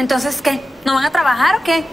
Entonces, ¿qué? ¿No van a trabajar o qué?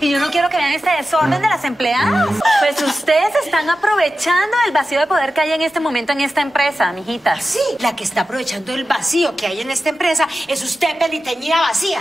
Y yo no quiero que vean este desorden de las empleadas. Pues ustedes están aprovechando el vacío de poder que hay en este momento en esta empresa, mijitas. Sí, la que está aprovechando el vacío que hay en esta empresa es usted, peliteñida vacía.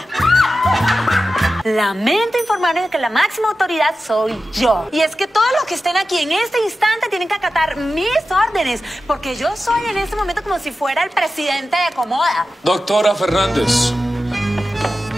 Lamento informarles que la máxima autoridad soy yo. Y es que todos los que estén aquí en este instante tienen que acatar mis órdenes, porque yo soy en este momento como si fuera el presidente de Comoda. Doctora Fernández,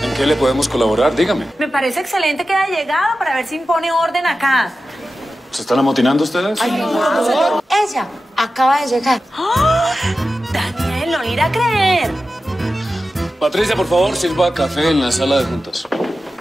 ¿en qué le podemos colaborar? Dígame. Me parece excelente que haya llegado para ver si impone orden acá. ¿Se están amotinando ustedes? Ella acaba de llegar. ¡Ah! Daniel, no le irá a creer. Patricia, por favor, sirva café en la sala de juntas.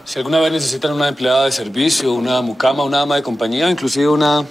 Si alguna vez necesitan una empleada de servicio, una mucama, una ama de compañía, inclusive una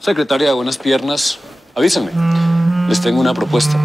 secretaria de buenas piernas, avísenme. Les tengo una propuesta.